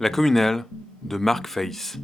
La communale de Marc Faïs,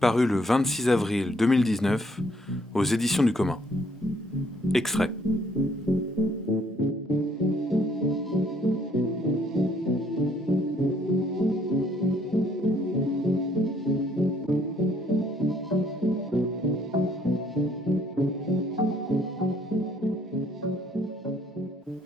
paru le 26 avril 2019 aux éditions du commun. Extrait.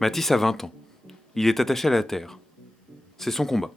Matisse a 20 ans. Il est attaché à la terre. C'est son combat.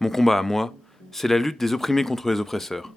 Mon combat à moi, c'est la lutte des opprimés contre les oppresseurs.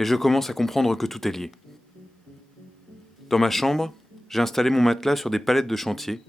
Et je commence à comprendre que tout est lié. Dans ma chambre, j'ai installé mon matelas sur des palettes de chantier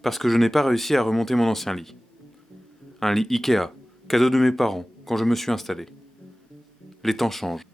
parce que je n'ai pas réussi à remonter mon ancien lit. Un lit Ikea, cadeau de mes parents quand je me suis installé. Les temps changent.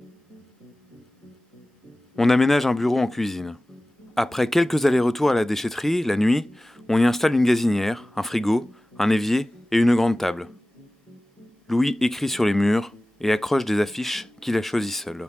On aménage un bureau en cuisine. Après quelques allers-retours à la déchetterie, la nuit, on y installe une gazinière, un frigo, un évier et une grande table. Louis écrit sur les murs et accroche des affiches qu'il a choisies seul.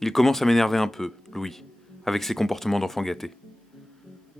Il commence à m'énerver un peu, Louis, avec ses comportements d'enfant gâté.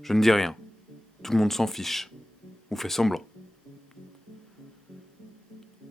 Je ne dis rien. Tout le monde s'en fiche, ou fait semblant.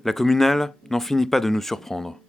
La communale n'en finit pas de nous surprendre.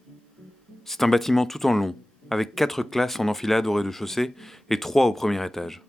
C'est un bâtiment tout en long, avec quatre classes en enfilade au rez-de-chaussée et trois au premier étage.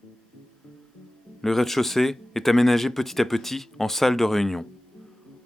Le rez-de-chaussée est aménagé petit à petit en salle de réunion,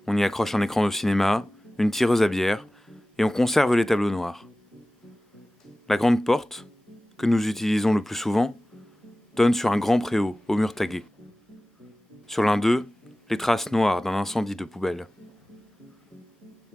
on y accroche un écran de cinéma, une tireuse à bière, et on conserve les tableaux noirs. La grande porte, que nous utilisons le plus souvent, donne sur un grand préau au mur tagué. Sur l'un d'eux, les traces noires d'un incendie de poubelle.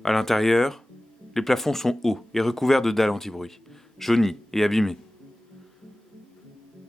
À l'intérieur, les plafonds sont hauts et recouverts de dalles anti-bruit, jaunis et abîmés.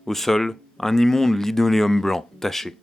Au sol, un immonde linoléum blanc taché.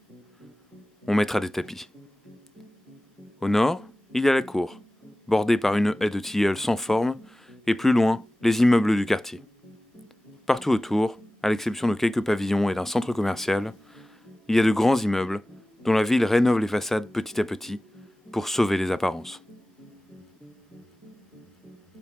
On mettra des tapis. Au nord, il y a la cour, bordée par une haie de tilleuls sans forme, et plus loin, les immeubles du quartier. Partout autour, à l'exception de quelques pavillons et d'un centre commercial, il y a de grands immeubles dont la ville rénove les façades petit à petit pour sauver les apparences.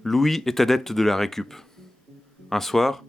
Louis est adepte de la récup. Un soir,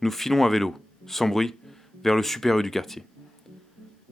nous filons à vélo, sans bruit, vers le super U du quartier.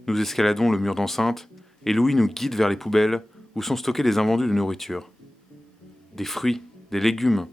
Nous escaladons le mur d'enceinte et Louis nous guide vers les poubelles où sont stockés les invendus de nourriture. Des fruits, des légumes,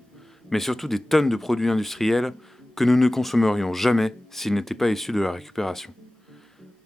mais surtout des tonnes de produits industriels que nous ne consommerions jamais s'ils n'étaient pas issus de la récupération.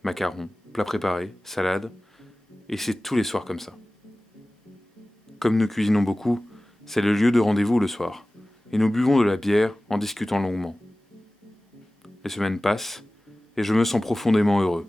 Macarons, plats préparés, salades, et c'est tous les soirs comme ça. Comme nous cuisinons beaucoup, c'est le lieu de rendez-vous le soir, et nous buvons de la bière en discutant longuement. Les semaines passent, et je me sens profondément heureux,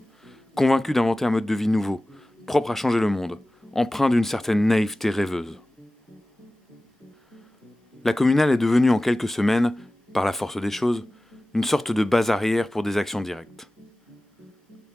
convaincu d'inventer un mode de vie nouveau, propre à changer le monde, empreint d'une certaine naïveté rêveuse. La communale est devenue en quelques semaines, par la force des choses, une sorte de base arrière pour des actions directes.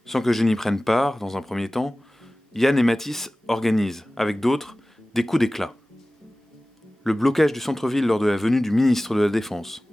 Sans que je n'y prenne part, dans un premier temps, Yann et Matisse organisent, avec d'autres, des coups d'éclat. Le blocage du centre-ville lors de la venue du ministre de la Défense,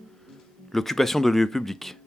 l'occupation de lieux publics,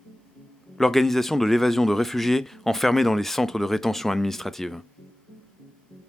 l'organisation de l'évasion de réfugiés enfermés dans les centres de rétention administrative.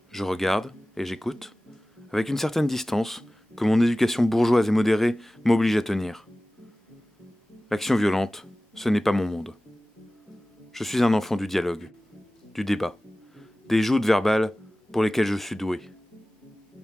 Je regarde et j'écoute, avec une certaine distance que mon éducation bourgeoise et modérée m'oblige à tenir. L'action violente, ce n'est pas mon monde. Je suis un enfant du dialogue, du débat, des joutes verbales pour lesquelles je suis doué.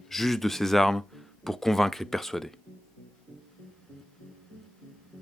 Juste de ces armes pour convaincre et persuader.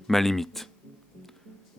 Ma limite.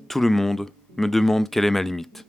Tout le monde me demande quelle est ma limite.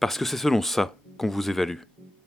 Parce que c'est selon ça qu'on vous évalue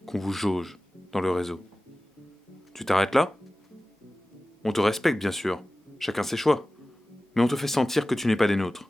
qu'on vous jauge dans le réseau. Tu t'arrêtes là? On te respecte, bien sûr, chacun ses choix, mais on te fait sentir que tu n'es pas des nôtres,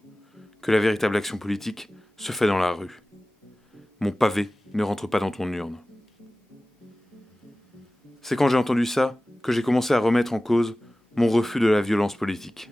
que la véritable action politique se fait dans la rue. Mon pavé ne rentre pas dans ton urne. C'est quand j'ai entendu ça que j'ai commencé à remettre en cause mon refus de la violence politique.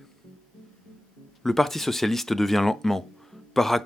Le Parti socialiste devient lentement, par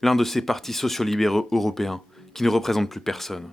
l'un de ces partis sociolibéraux européens qui ne représentent plus personne.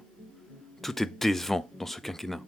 Tout est décevant dans ce quinquennat.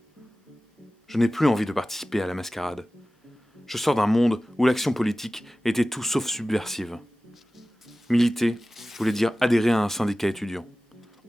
Je n'ai plus envie de participer à la mascarade. Je sors d'un monde où l'action politique était tout sauf subversive. Militer voulait dire adhérer à un syndicat étudiant,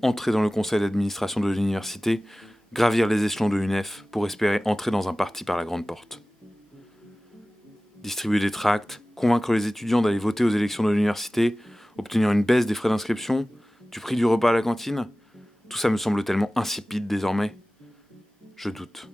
entrer dans le conseil d'administration de l'université, gravir les échelons de l'UNEF pour espérer entrer dans un parti par la grande porte. Distribuer des tracts, convaincre les étudiants d'aller voter aux élections de l'université, obtenir une baisse des frais d'inscription, Du prix du repas à la cantine Tout ça me semble tellement insipide désormais. Je doute.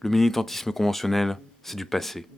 Le militantisme conventionnel, c'est du passé.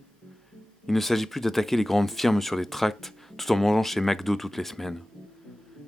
Il ne s'agit plus d'attaquer les grandes firmes sur des tracts tout en mangeant chez McDo toutes les semaines.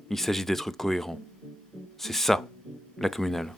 Il s'agit d'être cohérent. C'est ça, la communale.